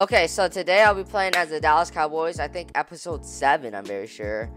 Okay, so today I'll be playing as the Dallas Cowboys. I think episode 7, I'm very sure.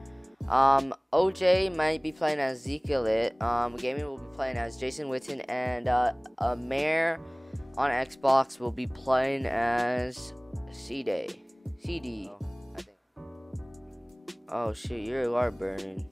Um, OJ might be playing as It. Um, Gaming will be playing as Jason Witten. And uh, a Mayor on Xbox will be playing as C-Day. CD. I think. Oh, shoot, you are burning.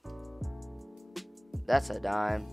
That's a dime.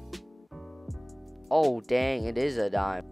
Oh, dang, it is a dime.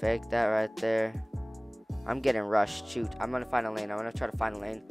Fake that right there. I'm getting rushed. Shoot, I'm gonna find a lane. I'm gonna try to find a lane.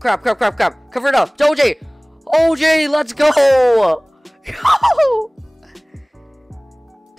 Crap, crap, crap, crap. Cover it up. OJ! OJ, let's go! Go!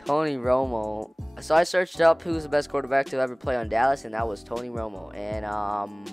Tony Romo. So I searched up who's the best quarterback to ever play on Dallas, and that was Tony Romo. And, um...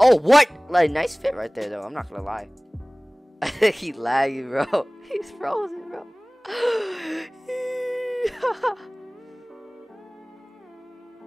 Oh, what? Like, nice fit right there, though. I'm not gonna lie. I think he lagging, bro. He's frozen, bro.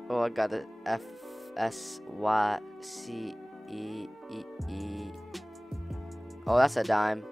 Oh, I got the F S Y C E E E. Oh, that's a dime.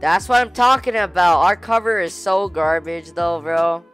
That's what I'm talking about. Our cover is so garbage, though, bro.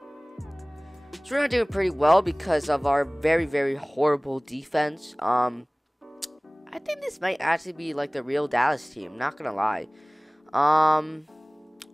So we're not doing pretty well because of our very, very horrible defense. Um, I think this might actually be like the real Dallas team. Not gonna lie. Um,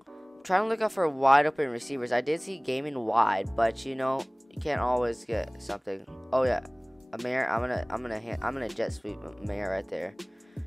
I'm trying to look out for wide open receivers. I did see gaming wide, but you know can't always get something. Oh yeah, a mayor. I'm gonna I'm gonna I'm gonna jet sweep mayor right there.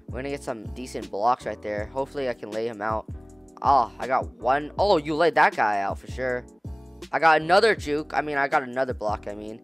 We're gonna get some decent blocks right there. Hopefully I can lay him out. Oh, I got one. Oh, you laid that guy out for sure. I got another juke. I mean, I got another block. I mean,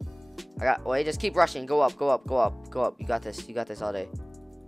I got. Wait, just keep rushing. Go up. Go up. Go up. Go up. You got this. You got this all day.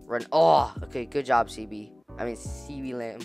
Run. Oh, okay. Good job, CB. I mean, CB Lamb.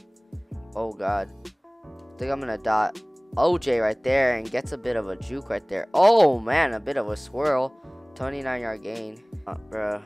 Oh God. I think I'm gonna dot OJ right there and gets a bit of a juke right there. Oh man, a bit of a swirl. 29 yard gain. Uh.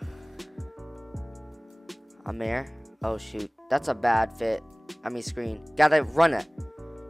I'm there. Oh shoot. That's a bad fit. I mean screen. Gotta run it.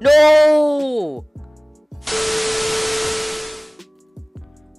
No!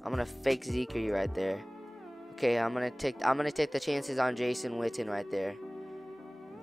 I'm gonna fake Zeke right there. Okay, I'm gonna take I'm gonna take the chances on Jason Witten right there.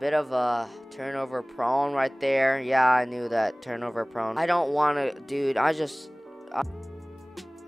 Bit of a turnover prone right there. Yeah, I knew that turnover prone. I don't want to, dude. I just. I,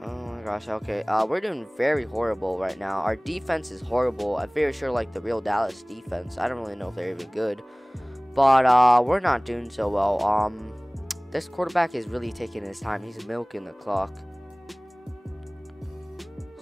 oh my gosh. Okay. Uh, we're doing very horrible right now. Our defense is horrible. I'm very sure like the real Dallas defense. I don't really know if they're even good, but uh, we're not doing so well. Um, this quarterback is really taking his time. He's milking the clock.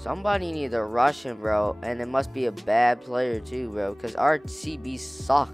Somebody need to rush him, bro. And it must be a bad player, too, bro. Because our CBs suck.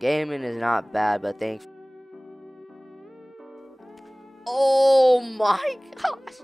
Gaming is not bad, but thanks. Oh my gosh.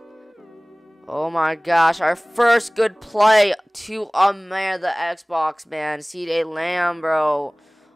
Oh my gosh. Our first good play to a man, the Xbox, man. CeeDee Lamb, bro.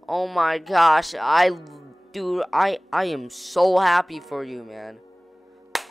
Oh my gosh. I, dude, I, I am so happy for you, man.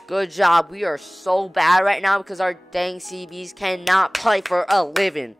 Good job. We are so bad right now because our dang CBs cannot play for a living.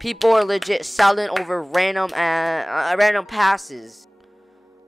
People are legit selling over random uh, uh, random passes.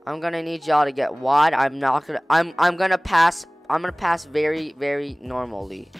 I'm gonna need y'all to get wide. I'm not gonna. I'm I'm gonna pass. I'm gonna pass very very normally,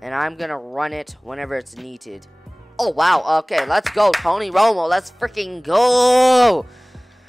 and I'm gonna run it whenever it's needed. Oh wow. Okay, let's go, Tony Romo. Let's freaking go.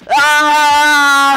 Ah!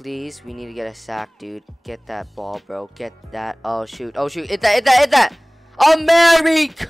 Please. We need to get a sack, dude. Get that ball, bro. Get that. Oh, shoot. Oh, shoot. Hit that. Hit that. Hit that. America.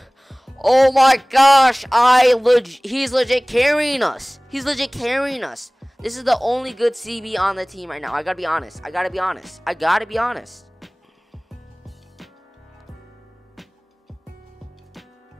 Oh, my gosh. I legit. He's legit carrying us. He's legit carrying us. This is the only good CB on the team right now. I gotta be honest. I gotta be honest. I gotta be honest.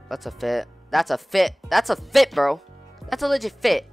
That's a fit. That's a fit. That's a fit, bro. That's a legit fit.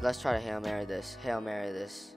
Let's try to Hail Mary this. Hail Mary this.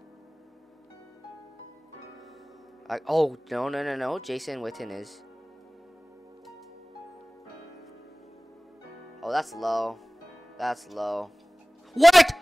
I, oh, no, no, no, no. Jason Witten is. Oh, that's low. That's low. What?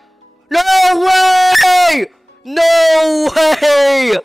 No way! No way!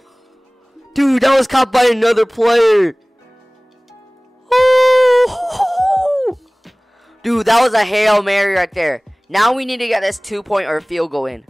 Dude, that was caught by another player. Oh! Dude, that was a Hail Mary right there. Now we need to get this two-point or field goal in.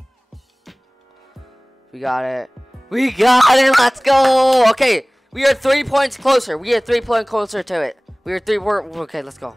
We got it. We got it. Let's go. Okay, we are three points closer. We are three points closer to it. We are three. We're okay. Let's go.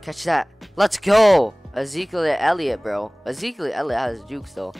Catch that. Let's go. Ezekiel Elliott, bro. Ezekiel Elliott has jukes though.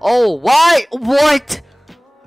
Oh, why? What?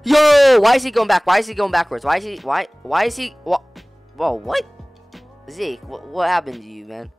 Yo, why is he going back? Why is he going backwards? Why is he? Why? Why is he? What? Whoa, what? Zeke, what, what happened to you, man?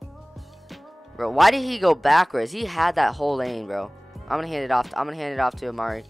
Bro, why did he go backwards? He had that whole lane, bro. I'm gonna hand it off. I'm gonna hand it off to Amari.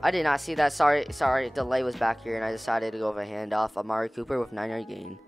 I did not see that. Sorry, sorry. Delay was back here, and I decided to go with a handoff. Amari Cooper with nine yard gain.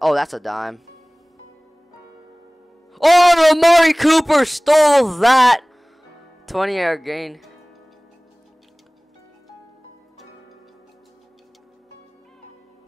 Oh, that's a dime. Oh, Amari Cooper stole that. 20 yard gain.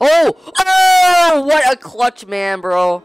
Oh! Oh! What a clutch man, bro.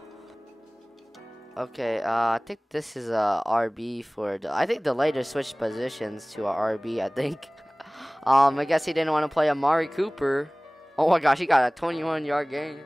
Okay, uh, I think this is a RB for. The, I think the later switched positions to a RB. I think. um, I guess he didn't want to play Amari Cooper. Oh my gosh, he got a 21 yard gain.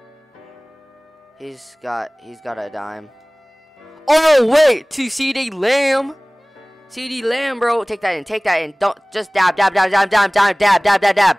He's got he's got a dime. Oh wait, to CeeDee Lamb. CeeDee Lamb, bro. Take that in. Take that in. Don't just dab, dab, dab, dab, dab, dab, dab, dab, dab, dab.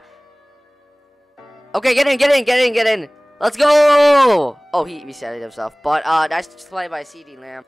Okay, get in, get in, get in, get in. Let's go! Oh, he reset it himself. But, uh, nice play by CD Lamb.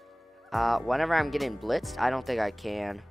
Uh, whenever I'm getting blitzed, I don't think I can.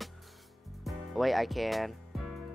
Wait, I can.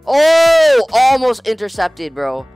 Oh! Almost intercepted, bro.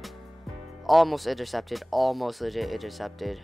Almost intercepted. Almost legit intercepted.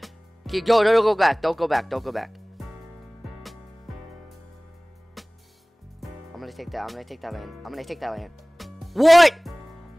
Okay, go, don't go back. Don't go back. Don't go back. I'm gonna take that. I'm gonna take that land. I'm gonna take that land. What?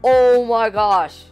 Oh my gosh.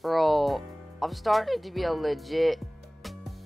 Bro, I'm starting to be a legit.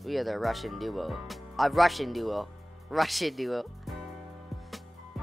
We are the Russian duo. A Russian duo. Russian duo.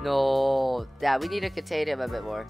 No, yeah, we need to contain him a bit more.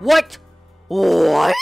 What? What?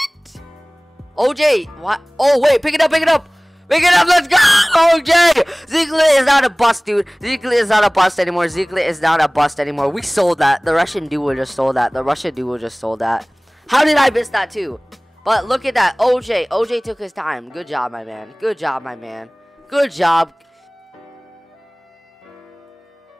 OJ, what? Oh wait, pick it up, pick it up. Pick it up, let's go! OJ! Ziegler is not a bust, dude. Ziegler is not a bust anymore. Ziegler is not a bust anymore. We sold that. The Russian duo just sold that. The Russian duo just sold that. How did I miss that too? But look at that. OJ. OJ took his time. Good job, my man. Good job, my man. Good job.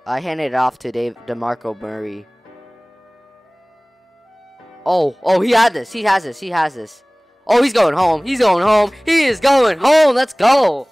I handed it off to Dave DeMarco Murray. Oh, oh, he had this. He has this. He has this. Oh, he's going home. He's going home. He is going home. Let's go.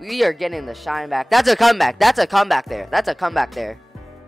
We are getting the shine back. That's a comeback. That's a comeback there. That's a comeback there.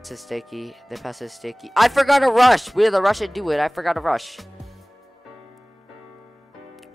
This is sticky. The pass is sticky. I forgot to rush. We're the Russian do it. I forgot to rush.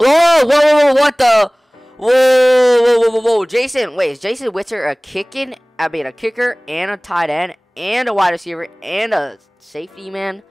Whoa, whoa, whoa, what the? Whoa, whoa, whoa, whoa, whoa. Jason, wait, is Jason Witten a kicking? I mean, a kicker and a tight end and a wide receiver and a safety man?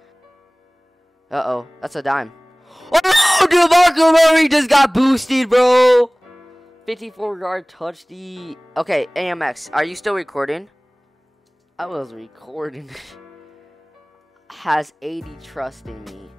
Uh-oh, that's a dime. Oh, DeMarco Murray just got boosted, bro. 54 yard touchdown. Okay, AMX, are you still recording? I was recording. Has 80 trust in me.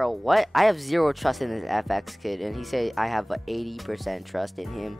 Bro, what? I have zero trust in this FX kid, and he said I have an 80% trust in him.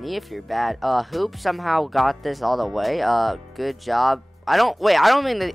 Me if you're bad. Uh, Hoop somehow got this all the way. Uh, good job. I don't, wait, I don't mean that,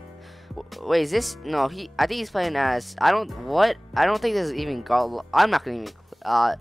wait, is this, no, he, I think he's playing as, I don't, what? I don't think this is even, I'm not gonna even, uh,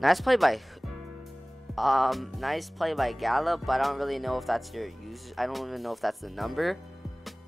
nice play by, um, nice play by Gallup, but I don't really know if that's your user, I don't even know if that's the number.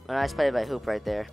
A nice play by Hoop right there.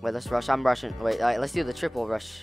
Wait, let's rush. I'm rushing. Wait, right, let's do the triple rush.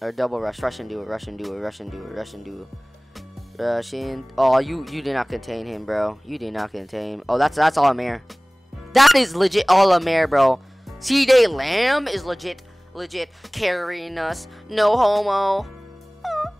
Or double rush. Rush and do it. Rush and do it. Rush and do it. Rush and do it. Rushing. Oh, you you did not contain him, bro. You did not contain. him. Oh, that's that's all Amir. That is legit all Amir, bro. CeeDee Lamb is legit legit carrying us. No homo.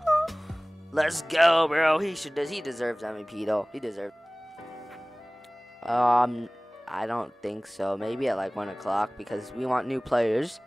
Let's go, bro. He should. He deserves MVP though. He deserves. Um, I don't think so. Maybe at like 1 o'clock because we want new players.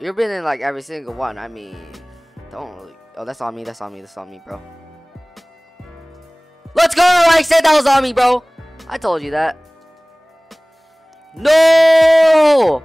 You've been in like every single one. I mean, don't really. Oh, that's on me. That's on me. That's on me, bro. Let's go! I said that was on me, bro. I told you that. No!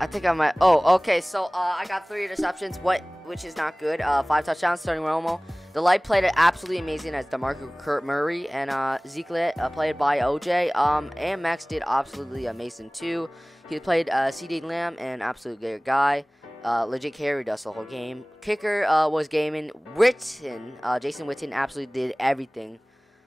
I think I might. Oh, okay. So uh, I got three interceptions. What? Which is not good. Uh, five touchdowns. Starting Romo. The light played it absolutely amazing as DeMarco Kurt Murray and uh, Zeke uh, played by OJ. Um, and Max did absolutely amazing too. He played uh, CeeDee Lamb and absolute great guy. Uh, legit carried us the whole game. Kicker uh, was gaming. Witten, uh, Jason Witten absolutely did everything.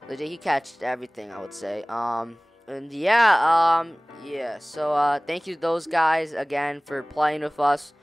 Legit, he catched everything, I would say. Um, and yeah, um, yeah. So uh, thank you those guys again for playing with us.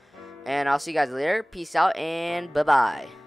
And I'll see you guys later. Peace out and bye bye.